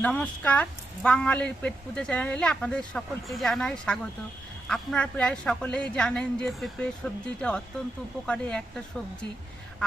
নমস্কার, বাঙালির পেট পুজো চ্যানেলে আপনাদের সকলকে জানাই স্বাগত। আপনারা প্রায় সকলেই জানেন যে পেঁপে সবজিটা অত্যন্ত উপকারী একটা সবজি,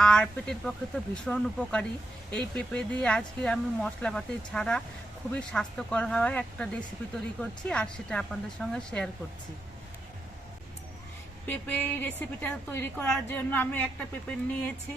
আর পেটের পক্ষে তো ভীষণ উপকারী। এই পেঁপে দিয়ে আজকে আমি মশলাপাতি ছাড়া খুবই স্বাস্থ্যকর হওয়া একটা রেসিপি তৈরি করছি, আর সেটা আপনাদের সঙ্গে শেয়ার করছি। পেঁপে এই রেসিপিটা তৈরি করার জন্য আমি একটা পেঁপে নিয়েছি।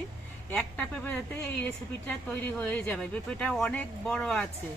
একটা পেঁপেতে এই রেসিপিটা তৈরি হয়ে যাবে। পেঁপেটা অনেক বড় আছে।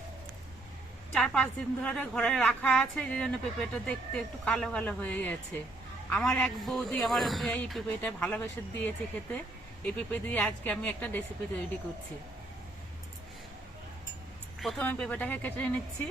চার পাঁচ দিন ধরে ঘরে রাখা আছে, এই জন্য পেঁপেটা দেখতে একটু কালো কালো হয়ে গেছে। আমার এক বৌদি আমার এই পেঁপেটা ভালোবেসে দিয়েছে খেতে। এই পেঁপে দিয়ে আজকে আমি একটা রেসিপি তৈরি করছি। প্রথমে পেঁপেটাকে কেটে নিচ্ছি।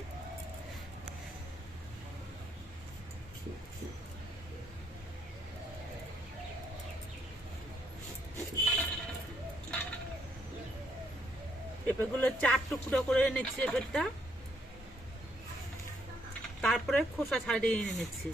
পেঁপেগুলো চার টুকরো করে নিচ্ছি পেঁপেটা তারপরে খোসা ছাড়িয়ে নিয়ে নিচ্ছি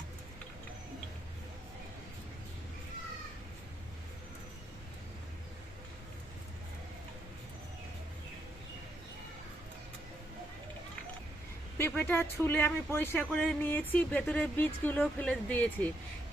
পেঁপেটা ছুলে আমি পরিষ্কার করে নিয়েছি, ভেতরে বীজগুলো ফেলে দিয়েছি।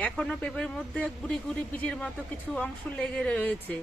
এখনও পেঁপের মধ্যে গুড়ি গুড়ি বীজের মতো কিছু অংশ লেগে রয়েছে।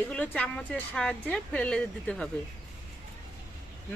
এগুলো চামচের সাহায্যে ফেলে দিতে হবে।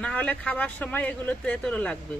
না হলে খাবার সময় এগুলো তেতরো লাগবে।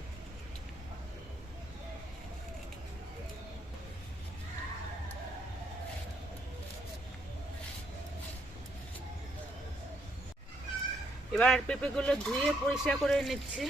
এবার পেঁপেগুলো ধুয়ে পরিষ্কার করে নিচ্ছি।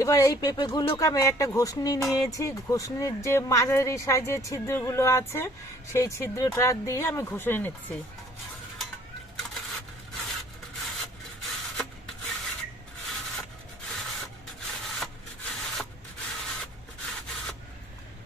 এবার এই পেঁপেগুলোকে আমি একটা ঘষনি নিয়েছি। ঘষনির যে মাঝারি সাইজের ছিদ্রগুলো আছে, সেই ছিদ্রটা দিয়ে আমি ঘষে নিচ্ছি।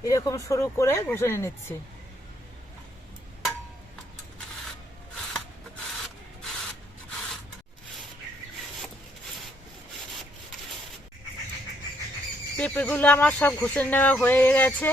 এরকম সরু করে ঘষে নিচ্ছি। পেঁপেগুলো আমার সব ঘষে নেওয়া হয়ে গেছে।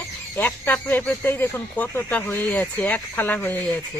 একটা পেঁপেতেই দেখুন কতটা হয়ে গেছে, এক থালা হয়ে গেছে।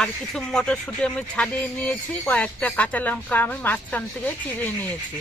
আর কিছু মটরশুঁটি আমি ছাড়িয়ে নিয়েছি, কয়েকটা কাঁচা লঙ্কা আমি মাঝখান থেকে চিড়ে নিয়েছি।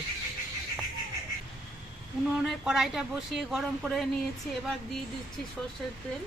উনুনে কড়াইটা বসিয়ে গরম করে নিয়েছি, এবার দিয়ে দিচ্ছি সর্ষের তেল।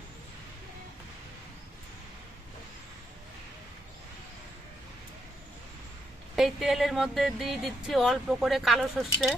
এই তেলের মধ্যে দিয়ে দিচ্ছি অল্প করে কালো সর্ষে।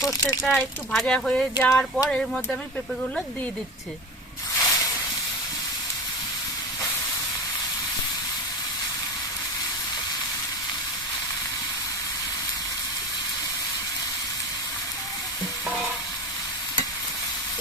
সর্ষেটা একটু ভাজা হয়ে যাওয়ার পর এর মধ্যে আমি পেঁপেগুলো দিয়ে দিচ্ছি।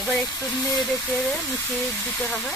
এবার একটু নেড়ে চেড়ে মিশিয়ে দিতে হবে।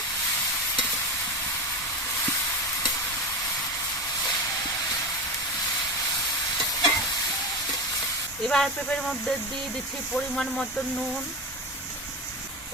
এবার পেঁপের মধ্যে দিয়ে দিচ্ছি পরিমাণ মতো নুন,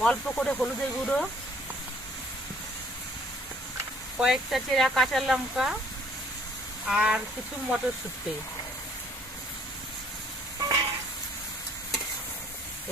অল্প করে হলুদের গুঁড়ো, কয়েকটা চেরা কাঁচা লঙ্কা, আর কিছু মটরশুঁটি।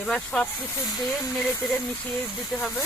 এবার সব কিছু দিয়ে নেড়ে চেড়ে মিশিয়ে দিতে হবে।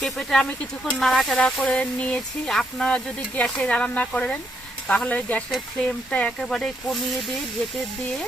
পেঁপেটা আমি কিছুক্ষণ নাড়াচাড়া করে নিয়েছি। আপনারা যদি গ্যাসে রান্না করেন, তাহলে গ্যাসের ফ্লেমটা একেবারে কমিয়ে দিয়ে, ঢেকে দিয়ে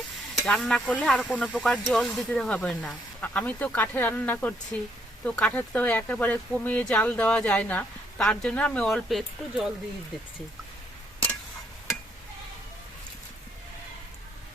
রান্না করলে আর কোনো প্রকার জল দিতে হবে না। আমি তো কাঠে রান্না করছি, তো কাঠের তো একেবারে কমিয়ে জাল দেওয়া যায় না, তার জন্য আমি অল্প একটু জল দিয়ে দিচ্ছি।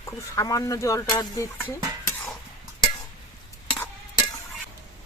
খুব সামান্য জলটা দিচ্ছি।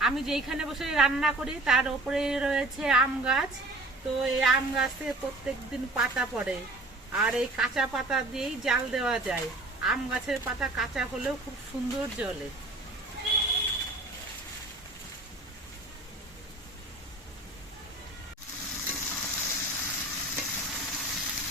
আমি যেইখানে বসে রান্না করি, তার উপরে রয়েছে আম গাছ, তো এই আম গাছ প্রত্যেক দিন পাতা পড়ে, আর এই কাঁচা পাতা দিয়েই জাল দেওয়া যায়। আম গাছের পাতা কাঁচা হলেও খুব সুন্দর জলে।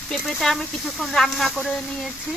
পেঁপেটা আমি কিছুক্ষণ রান্না করে নিয়েছি।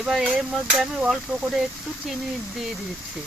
এবার এর মধ্যে আমি অল্প করে একটু চিনি দিয়ে দিচ্ছি।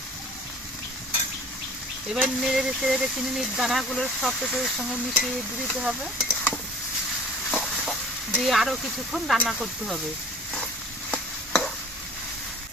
এবার নেড়ে চেড়ে চিনির দানাগুলো সব পেঁপের সঙ্গে মিশিয়ে দিতে হবে। দিয়ে আরও কিছুক্ষণ রান্না করতে হবে।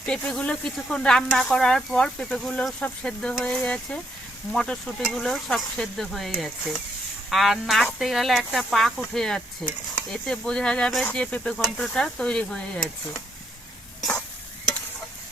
পেঁপেগুলো কিছুক্ষণ রান্না করার পর পেঁপেগুলো সব সেদ্ধ হয়ে গেছে, মটরশুঁটিগুলো সব সেদ্ধ হয়ে গেছে। আর নাড়তে গেলে একটা পাক উঠে যাচ্ছে, এতে বোঝা যাবে যে পেঁপে ঘন্টটা তৈরি হয়ে গেছে।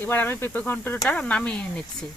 এবার আমি পেঁপে ঘন্টটা নামিয়ে নিচ্ছি।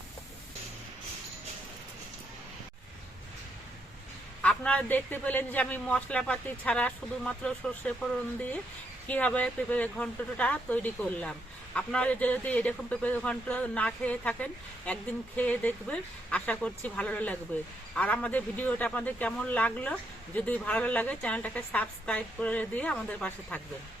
আপনারা দেখতে পেলেন যে আমি মশলাপাতি ছাড়া শুধুমাত্র সর্ষে ফোড়ন দিয়ে কীভাবে পেঁপে ঘন্টটা তৈরি করলাম? আপনারা যদি এরকম পেঁপে ঘন্ট না খেয়ে থাকেন, একদিন খেয়ে দেখবেন, আশা করছি ভালো লাগবে। আর আমাদের ভিডিওটা আপনাদের কেমন লাগল? যদি ভালো লাগে, চ্যানেলটাকে সাবস্ক্রাইব করে দিয়ে আমাদের পাশে থাকবেন।